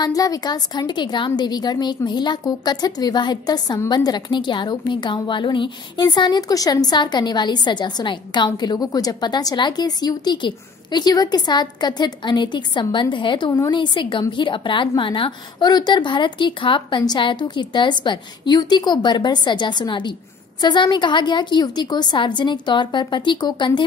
थांदला विकास खंड के ग्राम देवीगढ़ में एक महिला को कथित विवाहित संबंध रखने के आरोप में गाँव वालों ने इंसानियत को शर्मसार करने वाली सजा सुनाई। गाँव के लोगों को जब पता चला कि इस युवती के एक युवक के साथ कथित अनैतिक संबंध है तो उन्होंने इसे गंभीर अपराध माना और उत्तर भारत की खाप पंचायतों की तर्ज पर युवती को बर्बर सजा सुना दी। सजा में कहा गया कि युवती को सार्वजनिक तौर पर पति को कंधे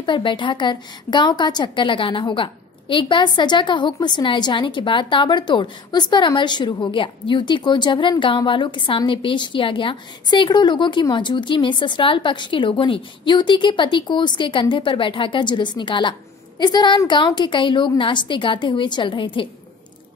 पर बैठाकर गाँव का चक्कर लगाना होगा। एक बार सजा का हुक्म सुनाए जाने के बाद ताबड़तोड़ उस पर अमल शुरू हो गया। युवती को जबरन गाँव वालों के सामने पेश किया गया। सैकड़ों लोगों की मौजूदगी में ससुराल पक्ष के लोगों ने युवती के पति को उसके कंधे पर बैठाकर जुलूस निकाला। इस दौरान गाँव के कई लोग नाचते गाते हुए चल रहे थे।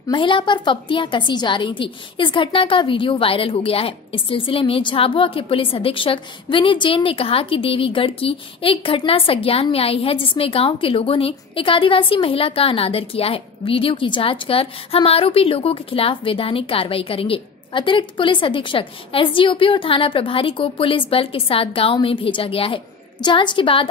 महिला पर फप्तियाँ कसी जा रही थी। इस घटना का वीडियो वायरल हो गया है। इस सिलसिले में झाबुआ के पुलिस अधीक्षक विनीत जैन ने कहा कि देवीगढ़ की एक घटना संज्ञान में आई है, जिसमें गाँव के लोगों ने एक आदिवासी महिला का अनादर किया है। वीडियो की जाँच कर हम आरोपी लोगों के खिलाफ वैधानिक कार्रवाई करेंगे। अतिरिक्त पुलिस अधीक्षक एसडीओपी और थाना प्रभारी को पुलिस बल के साथ गाँव में भेजा गया है। जाँच के बाद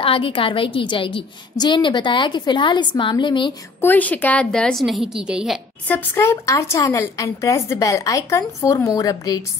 आगे कार्रवाई की जाएगी। जेन ने बताया कि फ़िलहाल इस मामले में कोई शिकायत दर्ज नहीं की गई है। Subscribe our channel and press the bell icon for more updates